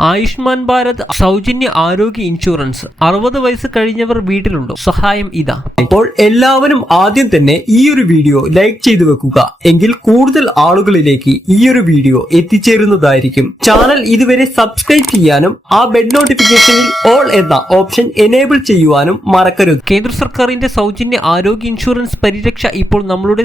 ആയുഷ്മാൻ ഭാരത് സൗജന്യ ആരോഗ്യ ഇൻഷുറൻസ്. അറുപത് വയസ്സ് കഴിഞ്ഞവർ വീട്ടിലുണ്ടോ? സഹായം ഇതാ. അപ്പോൾ എല്ലാവരും ആദ്യം തന്നെ ഈ ഒരു വീഡിയോ ലൈക്ക് ചെയ്തു വെക്കുക. എങ്കിൽ കൂടുതൽ ആളുകളിലേക്ക് ഈ ഒരു വീഡിയോ എത്തിച്ചേരുന്നതായിരിക്കും. ചാനൽ ഇതുവരെ സബ്സ്ക്രൈബ് ചെയ്യാനും ആ ബെഡ് നോട്ടിഫിക്കേഷനിൽ ഓൾ എന്ന ഓപ്ഷൻ എനേബിൾ ചെയ്യുവാനും മറക്കരുത്. കേന്ദ്ര സർക്കാരിന്റെ സൗജന്യ ആരോഗ്യ ഇൻഷുറൻസ് പരിരക്ഷ ഇപ്പോൾ നമ്മുടെ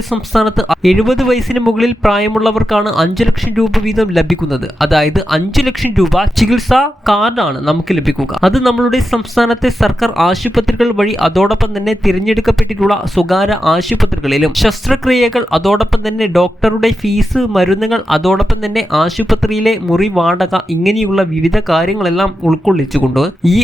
സംസ്ഥാനത്ത് എഴുപത് വയസ്സിന് മുകളിൽ പ്രായമുള്ളവർക്കാണ് അഞ്ചു ലക്ഷം രൂപ വീതം ലഭിക്കുന്നത്. അതായത് അഞ്ചു ലക്ഷം രൂപ ചികിത്സാ കാർഡാണ് നമുക്ക് ലഭിക്കുക. അത് നമ്മളുടെ സംസ്ഥാനത്തെ സർക്കാർ ആശുപത്രികൾ വഴി അതോടൊപ്പം തന്നെ തിരഞ്ഞെടുക്കപ്പെട്ടിട്ടുള്ള സ്വകാര്യ ആശുപത്രികളിലും ശസ്ത്രക്രിയകൾ അതോടൊപ്പം തന്നെ ഡോക്ടറുടെ ഫീസ് മരുന്നുകൾ അതോടൊപ്പം തന്നെ ആശുപത്രിയിലെ മുറി വാടക ഇങ്ങനെയുള്ള വിവിധ കാര്യങ്ങളെല്ലാം ഉൾക്കൊള്ളിച്ചുകൊണ്ട് ഈ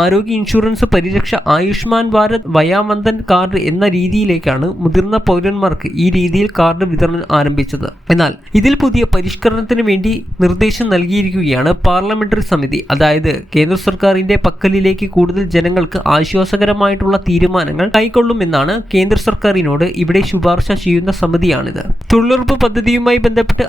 ആരോഗ്യ ഇൻഷുറൻസ് പരിരക്ഷ ആയുഷ്മാൻ ഭാരത് വയാമന്ദൻ കാർഡ് എന്ന രീതിയിലേക്കാണ് മുതിർന്ന പൗരന്മാർക്ക് ഈ രീതിയിൽ കാർഡ് വിതരണം ആരംഭിച്ചത്. എന്നാൽ ഇതിൽ പുതിയ പരിഷ്കരണത്തിന് വേണ്ടി നിർദ്ദേശം നൽകിയിരിക്കുകയാണ് പാർലമെന്ററി സമിതി അതായത് കേന്ദ്ര സർക്കാരിന്റെ പക്കലിലേക്ക് കൂടുതൽ ജനങ്ങൾക്ക് ആശ്വാസകരമായിട്ടുള്ള തീരുമാനങ്ങൾ കൈക്കൊള്ളുമെന്നാണ് കേന്ദ്ര സർക്കാരിനോട് ഇവിടെ ശുപാർശ ചെയ്യുന്ന സമിതിയാണിത്. തൊഴിലുറപ്പ് പദ്ധതിയുമായി ബന്ധപ്പെട്ട്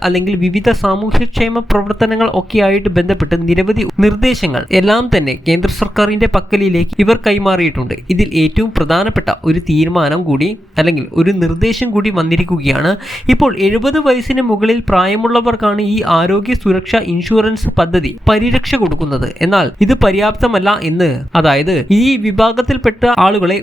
അല്ലെങ്കിൽ വിവിധ സാമൂഹ്യക്ഷേമ പ്രവർത്തനങ്ങൾ ഒക്കെയായിട്ട് ബന്ധപ്പെട്ട് നിരവധി നിർദ്ദേശങ്ങൾ എല്ലാം തന്നെ കേന്ദ്ര സർക്കാരിന്റെ പക്കലിലേക്ക് ഇവർ കൈമാറിയിട്ടുണ്ട്. ഇതിൽ ഏറ്റവും പ്രധാനപ്പെട്ട ഒരു തീരുമാനം കൂടി അല്ലെങ്കിൽ ഒരു നിർദ്ദേശം കൂടി വന്നിരിക്കുകയാണ്. ഇപ്പോൾ എഴുപത് വയസ്സിന് മുകളിൽ പ്രായമുള്ളവർക്കാണ് ഈ ആരോഗ്യ സുരക്ഷ ഇൻഷുറൻസ് പദ്ധതി പരിരക്ഷ കൊടുക്കുന്നത്. എന്നാൽ ഇത് പര്യാപ്തമല്ല എന്ന് അതായത് ഈ വിഭാഗത്തിൽപ്പെട്ട ആളുകളെ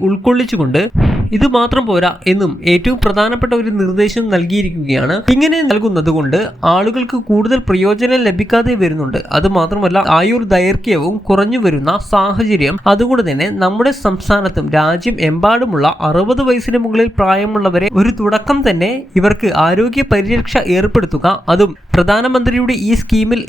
ഉൾക്കൊള്ളിച്ചുകൊണ്ട് ഇത് മാത്രം പോരാ എന്നും ഏറ്റവും പ്രധാനപ്പെട്ട ഒരു നിർദ്ദേശം നൽകിയിരിക്കുകയാണ്. ഇങ്ങനെ നൽകുന്നത് കൊണ്ട് ആളുകൾക്ക് കൂടുതൽ പ്രയോജനം ലഭിക്കാതെ വരുന്നുണ്ട്. അത് മാത്രമല്ല ആയുർ ദൈർഘ്യവും കുറഞ്ഞു വരുന്ന സാഹചര്യം. അതുകൊണ്ട് തന്നെ നമ്മുടെ സംസ്ഥാനത്തും രാജ്യം എമ്പാടുമുള്ള അറുപത് വയസ്സിന് മുകളിൽ പ്രായമുള്ളവരെ ഒരു തുടക്കം തന്നെ ഇവർക്ക് ആരോഗ്യ പരിരക്ഷ ഏർപ്പെടുത്തുക അതും പ്രധാനമന്ത്രിയുടെ ഈ സ്കീമിൽ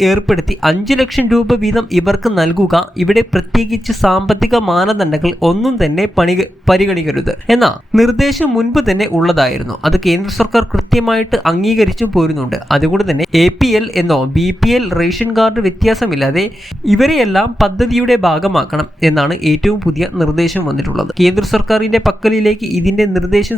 ഏർപ്പെടുത്തി അഞ്ചു ലക്ഷം രൂപ വീതം ഇവർക്ക് നൽകുക. ഇവിടെ പ്രത്യേകിച്ച് സാമ്പത്തിക മാനദണ്ഡങ്ങൾ ഒന്നും തന്നെ പണി പരിഗണിക്കരുത് എന്ന നിർദ്ദേശം മുൻപ് തന്നെ ഉള്ളതായിരുന്നു. അത് കേന്ദ്ര സർക്കാർ കൃത്യമായിട്ട് അംഗീകരിച്ചും പോരുന്നുണ്ട്. അതുകൊണ്ട് തന്നെ എ പി എൽ എന്നോ B P L ration card വ്യത്യാസമില്ലാതെ ഇവരെയെല്ലാം പദ്ധതിയുടെ ഭാഗമാക്കണം എന്നാണ് ഏറ്റവും പുതിയ നിർദ്ദേശം വന്നിട്ടുള്ളത്. കേന്ദ്ര സർക്കാരിന്റെ പക്കലിലേക്ക് ഇതിന്റെ നിർദ്ദേശം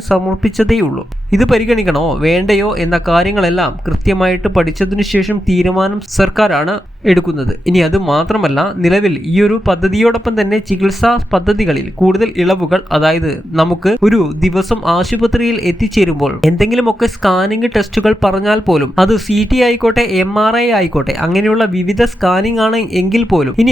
സമർപ്പിച്ചതേയുള്ളൂ. ഇത് പരിഗണിക്കണോ? വേണ്ടയോ? എന്ന കാര്യങ്ങളെല്ലാം കൃത്യമായിട്ട് പഠിച്ചതിനു ശേഷം തീരുമാനം സർക്കാരാണ് എടുക്കുന്നത്. ഇനി അത് മാത്രമല്ല നിലവിൽ ഈ ഒരു പദ്ധതിയോടൊപ്പം തന്നെ ചികിത്സാ പദ്ധതികളിൽ കൂടുതൽ ഇളവുകൾ അതായത് നമുക്ക് ഒരു ദിവസം ആശുപത്രിയിൽ എത്തിച്ചേരുമ്പോൾ എന്തെങ്കിലുമൊക്കെ സ്കാനിങ് ടെസ്റ്റുകൾ പറഞ്ഞാൽ പോലും അത് സി ടി ആയിക്കോട്ടെ എം ആർ ഐ ആയിക്കോട്ടെ അങ്ങനെയുള്ള വിവിധ സ്കാനിങ് ആണ് എങ്കിൽ പോലും ഇനി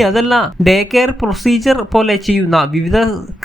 അതല്ല ഡേ കെയർ പ്രൊസീജിയർ പോലെ ചെയ്യുന്ന വിവിധ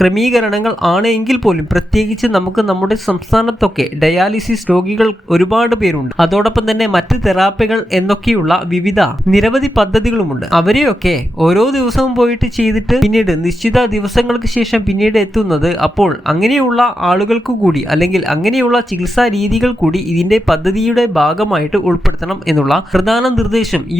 ക്രമീകരണങ്ങൾ ആണ് എങ്കിൽ പോലും പ്രത്യേകിച്ച് നമുക്ക് നമ്മുടെ സംസ്ഥാനത്തൊക്കെ ഡയാലിസിസ് രോഗികൾ ഒരുപാട് പേരുണ്ട്. അതോടൊപ്പം തന്നെ മറ്റ് തെറാപ്പികൾ എന്നൊക്കെയുള്ള വിവിധ നിരവധി പദ്ധതികളുമുണ്ട്. അവരെയൊക്കെ ഓരോ ദിവസവും പോയിട്ട് ചെയ്തിട്ട് പിന്നീട് നിശ്ചിത ദിവസങ്ങൾക്ക് ശേഷം പിന്നീട് എത്തുന്നത് അപ്പോൾ അങ്ങനെയുള്ള ആളുകൾക്ക് കൂടി അല്ലെങ്കിൽ അങ്ങനെയുള്ള ചികിത്സാ രീതികൾ കൂടി ഇതിന്റെ പദ്ധതിയുടെ ഭാഗമായിട്ട് ഉൾപ്പെടുത്തണം എന്നുള്ള പ്രധാന നിർദ്ദേശം ഈ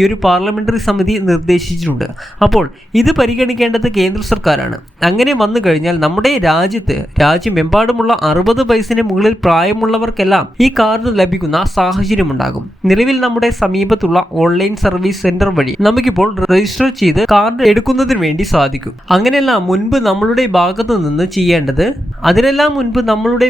ഒരു പാർലമെന്ററി സമിതി നിർദ്ദേശിച്ചിട്ടുണ്ട്. അപ്പോൾ ഇത് പരിഗണിക്കേണ്ടത് കേന്ദ്ര സർക്കാരാണ്. അങ്ങനെ വന്നു കഴിഞ്ഞാൽ നമ്മുടെ രാജ്യത്ത് രാജ്യമെമ്പാടുമുള്ള അറുപത് വയസ്സിന് മുകളിൽ പ്രായമുള്ളവർക്കെല്ലാം ഈ കാർഡ് ലഭിക്കുന്ന സാഹചര്യമുണ്ടാകും. നിലവിൽ നമ്മുടെ സമീപത്തുള്ള ഓൺലൈൻ സർവീസ് സെന്റർ നമുക്കിപ്പോൾ രജിസ്റ്റർ ചെയ്ത് കാർഡ് എടുക്കുന്നതിന് വേണ്ടി സാധിക്കും. അങ്ങനെയല്ല മുൻപ് നമ്മളുടെ ഭാഗത്ത് നിന്ന് ചെയ്യേണ്ടത് അതിനെല്ലാം മുൻപ് നമ്മളുടെ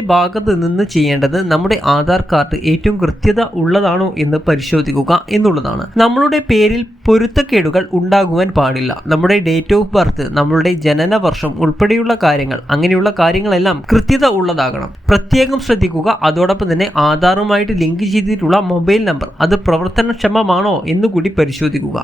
ഭാഗത്ത് നിന്ന് ചെയ്യേണ്ടത് നമ്മുടെ ആധാർ കാർഡ് ഏറ്റവും കൃത്യത ഉള്ളതാണോ എന്ന് പരിശോധിക്കുക എന്നുള്ളതാണ്. നമ്മളുടെ പേരിൽ പൊരുത്തക്കേടുകൾ ഉണ്ടാകുവാൻ പാടില്ല. നമ്മുടെ ഡേറ്റ് ഓഫ് ബർത്ത് നമ്മളുടെ ജനന വർഷം ഉൾപ്പെടെയുള്ള കാര്യങ്ങൾ അങ്ങനെയുള്ള കാര്യങ്ങളെല്ലാം കൃത്യത ഉള്ളതാകണം. പ്രത്യേകം ശ്രദ്ധിക്കുക അതോടൊപ്പം തന്നെ ആധാറുമായിട്ട് ലിങ്ക് ചെയ്തിട്ടുള്ള മൊബൈൽ നമ്പർ അത് പ്രവർത്തനക്ഷമമാണോ എന്നുകൂടി പരിശോധിക്കുക.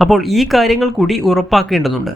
അപ്പോൾ ഈ കാര്യങ്ങൾ കൂടി ഉറപ്പാക്കേണ്ടതുണ്ട്.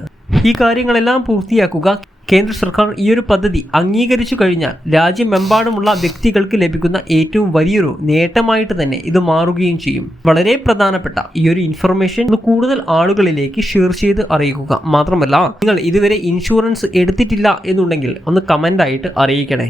ഈ കാര്യങ്ങളെല്ലാം പൂർത്തിയാക്കുക കേന്ദ്ര സർക്കാർ ഈ ഒരു പദ്ധതി അംഗീകരിച്ചു കഴിഞ്ഞാൽ രാജ്യമെമ്പാടുമുള്ള വ്യക്തികൾക്ക് ലഭിക്കുന്ന ഏറ്റവും വലിയൊരു നേട്ടമായിട്ട് തന്നെ ഇത് മാറുകയും ചെയ്യും. വളരെ പ്രധാനപ്പെട്ട ഈ ഒരു ഇൻഫർമേഷൻ കൂടുതൽ ആളുകളിലേക്ക് ഷെയർ ചെയ്ത് അറിയിക്കുക. മാത്രമല്ല നിങ്ങൾ ഇതുവരെ ഇൻഷുറൻസ് എടുത്തിട്ടില്ല എന്നുണ്ടെങ്കിൽ ഒന്ന് കമന്റായിട്ട് അറിയിക്കണേ.